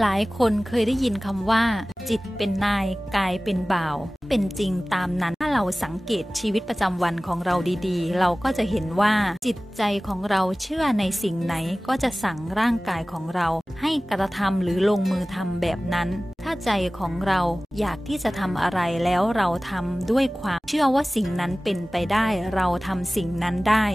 หลายคนเคยได้ยินคำว่า จิตเป็นนายกายเป็นบ่าว เป็นจริงตามนั้นถ้าเราสังเกตชีวิตประจำวันของเราดีๆ เราก็จะเห็นว่าจิตใจของเราเชื่อในสิ่งไหนก็จะสั่งร่างกายของเรา ให้กระทำหรือลงมือทำแบบนั้น ถ้าใจของเราอยากที่จะทำอะไรแล้วเราทำด้วยความเชื่อว่าสิ่งนั้นเป็นไปได้ เราทำสิ่งนั้นได้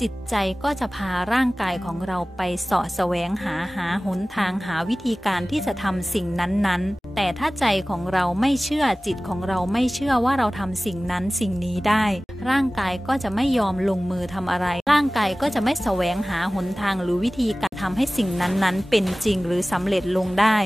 จิตใจก็จะพาร่างกายของเราไปเสาะแสวงหาหาหนทางหาวิธีการที่จะทำสิ่งนั้นๆ แต่ถ้าใจของเราไม่เชื่อจิตของเราไม่เชื่อว่าเราทำสิ่งนั้นสิ่งนี้ได้ ร่างกายก็จะไม่ยอมลงมือทำอะไร ร่างกายก็จะไม่แสวงหาหนทางหรือวิธีการทำให้สิ่งนั้นๆ เป็นจริงหรือสำเร็จลงได้